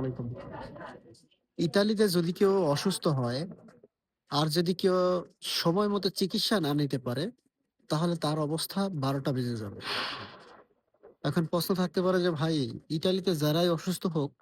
আলাইকুম। ইতালিতে যদি কেউ অসুস্থ হয়, আর যদি কেউ সময় মতো চিকিৎসা না নিতে পারে, তাহলে তার অবস্থা ১২ টা বেজে যাবে। এখন প্রশ্ন থাকতে পারে যে ভাই ইটালিতে যারাই অসুস্থ হোক,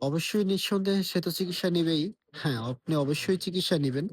অবশ্যই নিঃসন্দেহে সে তো চিকিৎসা নিবেই। হ্যাঁ, আপনি অবশ্যই চিকিৎসা নিবেন।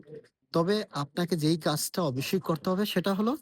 তবে আপনাকে যেই কাজটা অবশ্যই করতে হবে সেটা হলো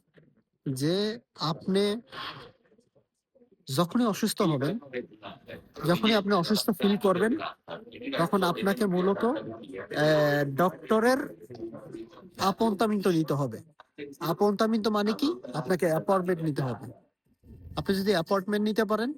যে আপনি যখনই অসুস্থ হবেন, যখনই আপনি অসুস্থ ফিল করবেন, তখন আপনাকে মূলত ডক্টরের আপন্তামিন্ত নিতে হবে। আপন্তামিন্ত মানে কি? আপনাকে অ্যাপয়েন্টমেন্ট নিতে হবে। আপনি যদি অ্যাপয়েন্টমেন্ট নিতে পারেন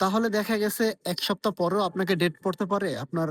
তাহলে দেখা গেছে এক সপ্তাহ পরেও আপনাকে ডেট পড়তে পারে আপনার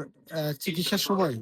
চিকিৎসার সময়,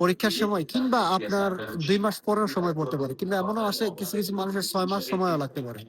পরীক্ষার সময় কিংবা আপনার দুই মাস পরেও সময় পড়তে পারে। কিংবা এমনও আসে কিছু, কিছু মানুষের ছয় মাস সময়ও লাগতে পারে।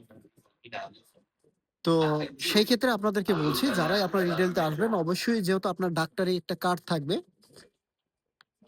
তো সেই ক্ষেত্রে আপনাদেরকে বলছি যারাই আপনার ইটালিতে আসবেন অবশ্যই যেহেতু আপনার ডাক্তারি একটা কার্ড থাকবে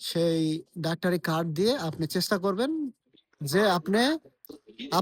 সেই ডাক্তারি কার্ড দিয়ে আপনি চেষ্টা করবেন যে আপনি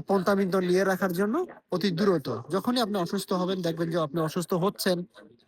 আপন্তামিন্ত নিয়ে রাখার জন্য অতি দ্রুত। যখনই আপনি অসুস্থ হবেন দেখবেন যে আপনি অসুস্থ হচ্ছেন,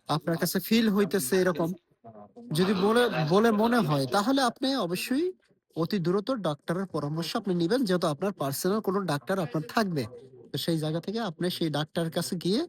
আপনার কাছে ফিল হইতেছে এরকম। যদি বলে বলে মনে হয় তাহলে আপনি অবশ্যই অতি দ্রুত ডাক্তারের পরামর্শ আপনি নিবেন যেহেতু আপনার পার্সোনাল কোনো ডাক্তার আপনার থাকবে। সেই জায়গা থেকে আপনি সেই ডাক্তার কাছে গিয়ে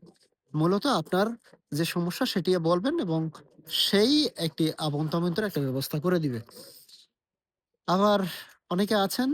মূলত আপনার যে সমস্যা সেটি বলবেন এবং সেই একটি আপন্তামিন্তের একটা ব্যবস্থা করে দিবে। আবার অনেকে আছেন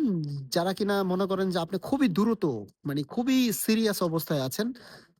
যারা কিনা মনে করেন যে আপনি খুবই দ্রুত মানে খুবই সিরিয়াস অবস্থায় আছেন,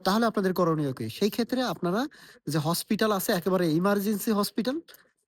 তাহলে আপনাদের করণীয় কি? সেই ক্ষেত্রে আপনারা যে হসপিটাল আছে একেবারে ইমার্জেন্সি হসপিটাল,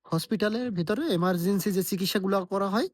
হসপিটালের ভিতরে এমার্জেন্সি যে চিকিৎসাগুলা করা হয়,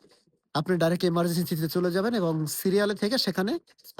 আপনি ডাইরেক্ট এমার্জেন্সিতে চলে যাবেন এবং সিরিয়ালে থেকে সেখানে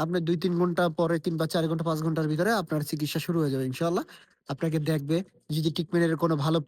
আপনি ২-৩ ঘণ্টা পরে কিংবা চার ঘণ্টা, পাঁচ ঘণ্টার ভিতরে আপনার চিকিৎসা শুরু হয়ে যাবে ইনশাল্লাহ আপনাকে দেখবে যদি ট্রিটমেন্টের কোনো ভালো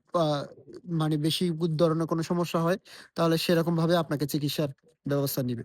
মানে বেশি ধরনের কোনো সমস্যা হয়, তাহলে সেরকম ভাবে আপনাকে চিকিৎসার ব্যবস্থা নিবে।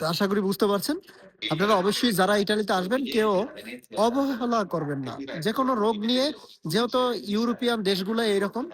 আশা করি বুঝতে পারছেন। আপনারা অবশ্যই যারা ইটালিতে আসবেন, কেউ অবহেলা করবেন না। যেকোনো রোগ নিয়ে, যেহেতু ইউরোপিয়ান দেশগুলো এরকম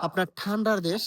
আপনার ঠান্ডার দেশ।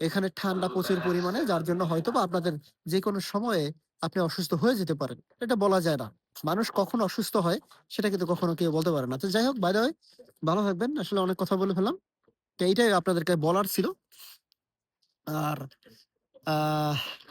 এখানে ঠান্ডা প্রচুর পরিমাণে, যার জন্য হয়তো বা আপনাদের যেকোনো সময়ে আপনি অসুস্থ হয়ে যেতে পারেন। এটা বলা যায় না। মানুষ কখন অসুস্থ হয়, সেটা কিন্তু কখনো কেউ বলতে পারে না। তো যাই হোক বাই দ্যা ওয়ে ভালো থাকবেন। আসলে অনেক কথা বলে ফেলাম তো এইটাই আপনাদেরকে বলার ছিল। আর আ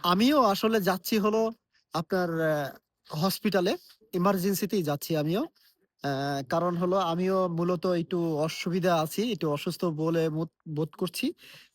আমিও আসলে যাচ্ছি হলো আপনার হসপিটালে এমার্জেন্সিতেই যাচ্ছি আমিও। কারণ হলো আমিও মূলত একটু অসুবিধা আছি, একটু অসুস্থ বলে বোধ করছি।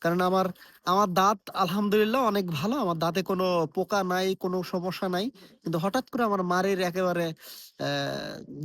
কারণ আমার, আমার দাঁত আলহামদুলিল্লাহ অনেক ভালো। আমার দাঁতে কোনো পোকা নাই, কোনো সমস্যা নাই। কিন্তু হঠাৎ করে আমার মাড়ির একেবারে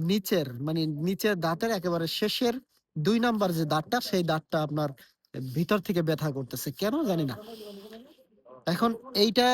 নিচের মানে নিচের দাঁতের একেবারে শেষের দুই নাম্বার যে দাঁতটা সেই দাঁতটা আপনার ভিতর থেকে ব্যথা করতেছে। কেন জানি না। এখন এইটা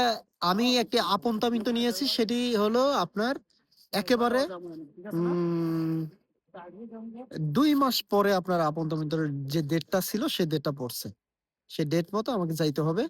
আমি একটি আপন্তামিন্ত নিয়েছি, সেটি হলো আপনার একেবারে ২ মাস পরে আপনার আপন্তামিন্তর যে ডেটটা ছিল, সে ডেটটা পড়ছে। সে ডেট মতো আমাকে যাইতে হবে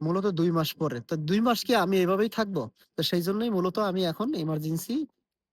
মূলত দুই মাস পরে। তো দুই মাস কি আমি এভাবেই থাকব? তো সেই জন্যই মূলত আমি এখন এমার্জেন্সি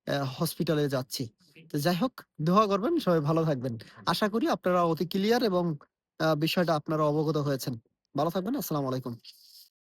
অ্যা হসপিটালে যাচ্ছি। তো যাই হোক, দোয়া করবেন, সবাই ভালো থাকবেন। আশা করি আপনারা অতি ক্লিয়ার এবং বিষয়টা আপনারা অবগত হয়েছেন। ভালো থাকবেন। আসসালামু আলাইকুম।